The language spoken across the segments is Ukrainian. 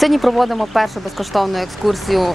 Сьогодні проводимо першу безкоштовну екскурсію е,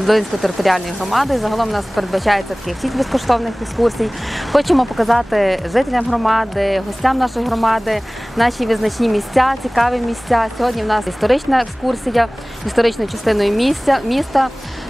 Долинської територіальної громади. Загалом у нас передбачається таких шість безкоштовних екскурсій. Хочемо показати жителям громади, гостям нашої громади наші визначні місця, цікаві місця. Сьогодні в нас історична екскурсія історичною частиною місця, міста.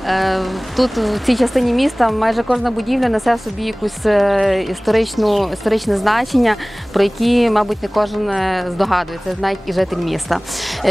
Е, Тут в цій частині міста майже кожна будівля несе в собі якусь е, історичну, історичне значення, про які, мабуть, не кожен е, здогадується, навіть і житель міста.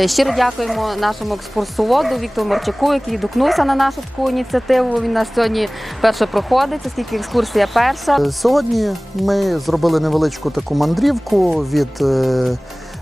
Щиро дякуємо нашому екскурсоводу Віктору Марчаку, який відгукнувся на нашу таку ініціативу. Він нас сьогодні перше проходить, оскільки екскурсія перша. Сьогодні ми зробили невеличку таку мандрівку від е,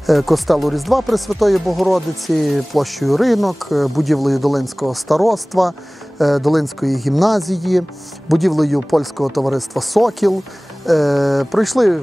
е, костелу Різдва Пресвятої Богородиці, площею ринок, е, будівлею Долинського староства, е, Долинської гімназії, будівлею польського товариства Сокіл. Е, Пройшли е,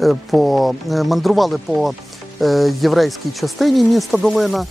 е, по е, мандрували по е, єврейській частині міста Долина.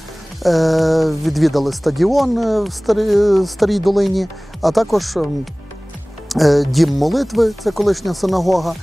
Е, Відвідали стадіон е, в Старій, Старій Долині, а також ем, е, Дім молитви, це колишня синагога,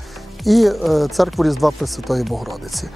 і е, церкву Різдва Пресвятої Богородиці.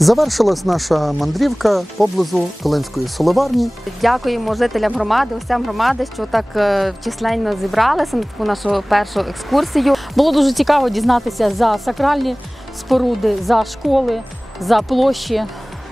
Завершилась наша мандрівка поблизу Долинської соливарні. Дякуємо жителям громади, гостям громади, що так е, численно зібралися на таку нашу першу екскурсію. Було дуже цікаво дізнатися за сакральні споруди, за школи, за площі,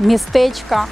містечка.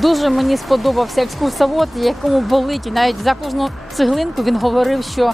Дуже мені сподобався екскурсовод, якому болить, і навіть за кожну цеглинку він говорив, що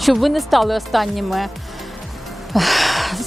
щоб ви не стали останніми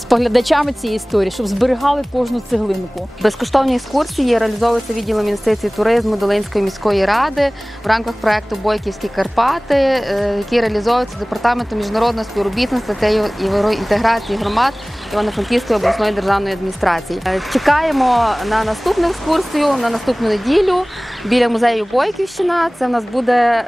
споглядачами цієї історії, щоб зберігали кожну цеглинку. Безкоштовні екскурсії реалізовуються відділом інвестицій туризму Долинської міської ради в рамках проекту Бойківські Карпати, е, який реалізовується департаментом міжнародного співробітництва та євроінтеграції громад Івано-Франківської обласної державної адміністрації. Е, Чекаємо на наступну екскурсію на наступну неділю біля музею Бойківщина. Це в нас буде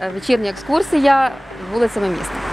вечірня екскурсія вулицями міста.